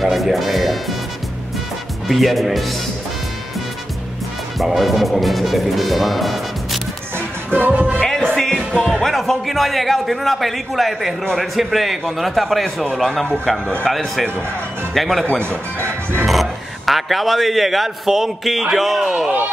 Yankee Mega. Viernes. Vamos a ver cómo comienza este fin de semana. El circo. Bueno, Funky no ha llegado, tiene una película de terror. Él siempre, cuando no está preso, lo andan buscando. Está del seto. Ya mismo les cuento. Acaba de llegar Funky yo.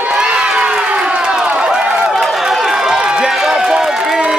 ¡Llegó Funky!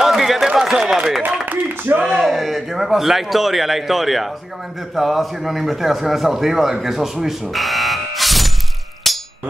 Funky, ¿qué te pasó, papi? Eh, ¿Qué me pasó? La historia, la Eh, historia. básicamente estaba haciendo una investigación exhaustiva del queso suizo.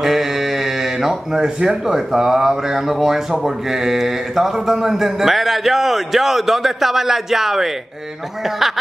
Eh, no, no es cierto, estaba bregando con eso porque estaba tratando de entender. Mira, Joe, Joe, ¿dónde estaban las llaves? Eh, no me hagas-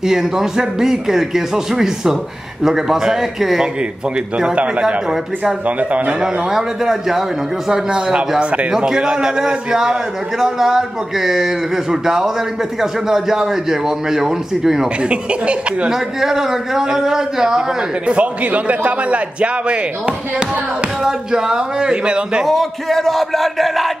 Y entonces vi que el queso suizo, lo que pasa Eh, es que. Funky, Funky, ¿dónde te voy a estaban las explicar, Te voy a llaves? explicar. ¿Dónde estaban las no, llaves? No, no me hables de las llaves, no quiero saber nada de las llaves. No quiero hablar de llaves las llaves, no quiero hablar porque el resultado de la investigación de las llaves llevó, me llevó a un sitio inhóspito. no quiero, no quiero hablar de las llaves. Funky, ¿dónde estaban las llaves? No quiero hablar de las llaves. Dime dónde. No quiero hablar de las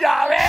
llaves.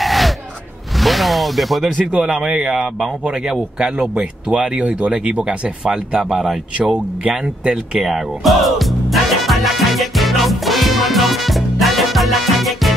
Bueno, después del Circo de la Mega, vamos por aquí a buscar los vestuarios y todo el equipo que hace falta para el show Gantel que hago. Oh, dale la calle que fuimos, no. Dale la calle que